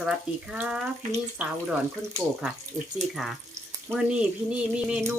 สวัสดีค่ะ พี่นี่สาวอุดอนคนโกค่ะเอฟซีค่ะเมื่อนี้พี่นี่มีเมนู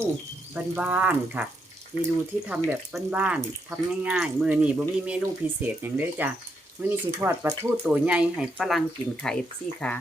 บ้านๆค่ะเมนูที่ทำแบบบ้านๆทำง่ายๆเมื่อนี้บ่มีเมนูพิเศษอย่างเด้อจ้ะเมื่อนี้สิทอดปลาทูตัวใหญ่ให้ฝรั่งกินค่ะเอฟซีค่ะ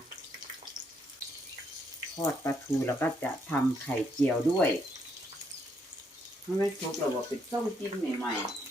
ทอดปลาทูแล้วก็จะทำไข่เจียวด้วยมันไม่สุกเราบอกเป็นส้มกินใหม่ๆ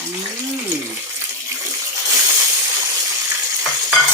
อืม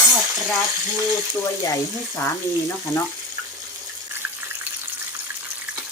ทอดป ลาทูตัวใหญ่ให้สามีเนาะค่ะเนาะ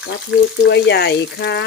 ปลาทูตัวใหญ่ค่ะ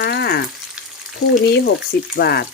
คู่นี้หกสิบบาท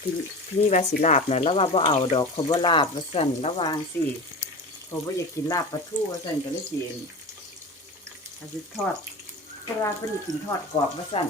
พี่พี่นี่ว่าสิลาบนะแล้วว่าบ่เอาดอกเขาบ่ลาบว่าสั่นระวางสิเขาบ่อยากกินลาบปลาทูว่าสั่นก็เลยสิเอ็นอาจจะทอดเพราเพิ่นกินทอดกรอบว่าสั่น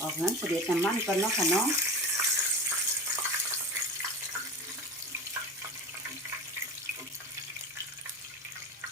ออกนั้นเสด็จน้ำมันก่อนเนาะค่ะเนาะ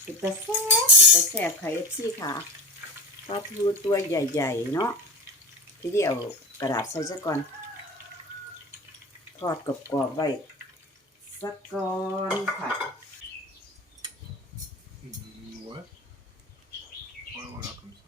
เป็น ตะแซ่บเป็นตะแซ่บไข่เอฟซีค่ะปลาทูตัวใหญ่ๆเนาะพี่เดียวกระดาษใส่ซะก่อน ทอดกรอบๆไว้สักก่อนค่ะ Mm, Ouais. Ouais, voilà, comme ça.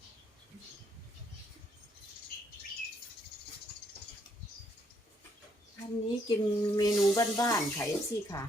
ท่านนี้กินเมนูบ้านๆค่ะเอฟซีค่ะ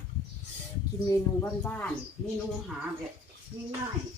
กินเมนูบ้านๆเมนูหาแบบ ง่ายๆ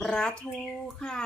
ปลาทูค่ะ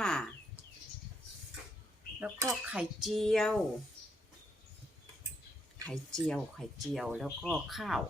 แล้วก็ไข่เจียว ไข่เจียว ไข่เจียว แล้วก็ข้าว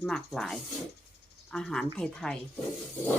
นมากหลาย อาหารไทย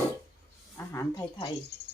ๆอาหารไทยๆ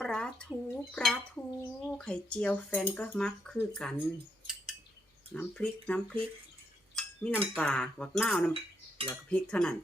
ปลาทูปลาทู ไข่เจียวแฟนก็มักคือกัน น้ำพริกน้ำพริกมีน้ำปลาหวักหน้าวน้ำแล้วก็พริกเท่านั้น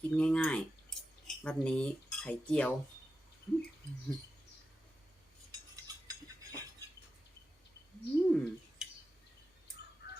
กินง่ายๆ วันนี้ไข่เจียว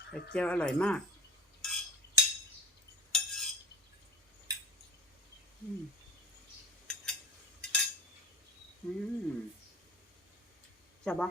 ไข่เจียวอร่อยมาก อืมอืมจะบะ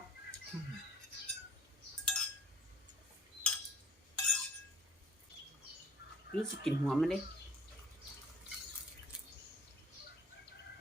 พี่สิกินหัวมันเด้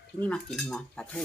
พี่นี่มากินหัวปลาทู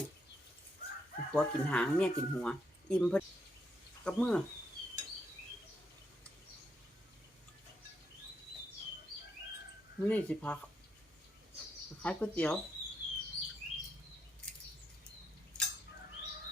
ผัวกินหางเมียกินหัว อิ่มเพิ่นกับมือนี่สิพัก คล้ายก๋วยเตี๋ยว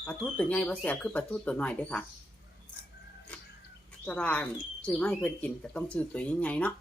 ปลาทูตัวใหญ่ปลาแสบคือปลาทูตัวน้อยด้อค่ะจะว่าซื้อมาให้เพิ่นกินก็ต้องซื้อตัวใหญ่ๆเนาะ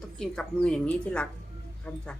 ต้องกินกับมืออย่างนี้ที่รักคำจ้ะ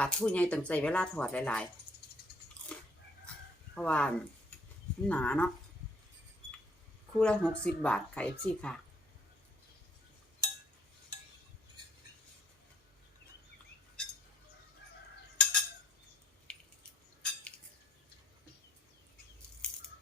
ปลาทูใหญ่ต้องใส่เวลาถอดหลายๆ เพราะว่ามันหนาเนาะ คู่ละหกสิบบาทค่ะเอฟซีค่ะ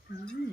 อืม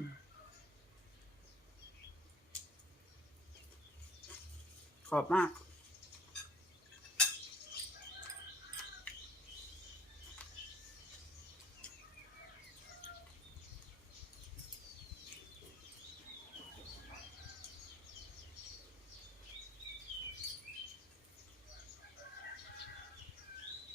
กรอบมาก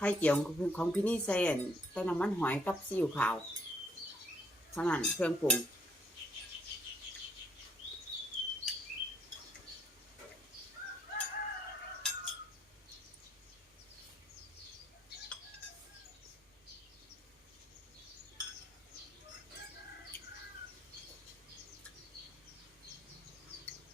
ไข่เจียวของพี่นี่ใส่อันใส่น้ำมันหอยกับซีอิ๊วขาวเท่านั้นเครื่องปรุง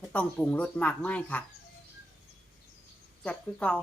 ก็ต้องปรุงรสมากไม่ค่ะจัดคือเก่า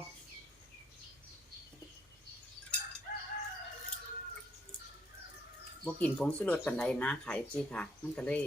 บ่กินผงสุรสปานใดนะขายจีค่ะ มันก็เลย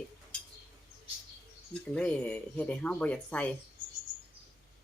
มันก็เลยเฮ็ดให้เฮาบ่อยากใส่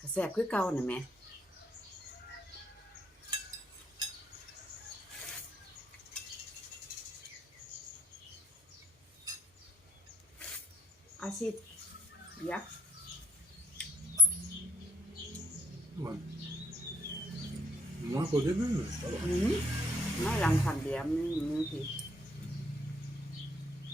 ก็แซ่บคือเก่าน่ะแหม่อาซิดยักษ์ Ouais. Moins qu'au début, mais ça va. อืมน้อยหลังทางเดียม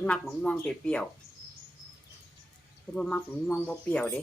ก็มักหมองม่วงเปรี้ยวๆเป็นว่ามักหมองม่วงบ่เปรี้ยวเด้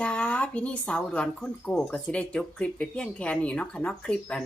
จ้าพี่นี่สาวอุดอนค้นโกก็สิได้จบคลิปไปเพียงแค่นี้เนาะค่ะเนาะคลิปอัน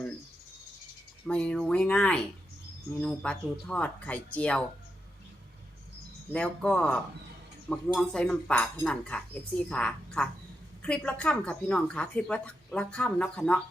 เมนูง่ายๆเมนูปลาทูทอดไข่เจียว แล้วก็ หมักม่วงใส่น้ำปลาเท่านั้นค่ะ FC ค่ะค่ะ คลิปละค่ำค่ะพี่น้องค่ะคลิปละละค่ำเนาะค่ะเนาะ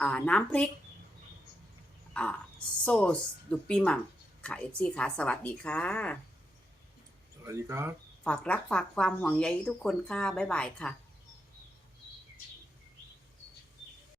อ่าน้ำพริกอ่าโซสดูปีมังค่ะ FC ค่ะ สวัสดีค่ะ Radical. ฝากรักฝากความห่วงใยทุกคนค่ะ บ๊ายบายค่ะ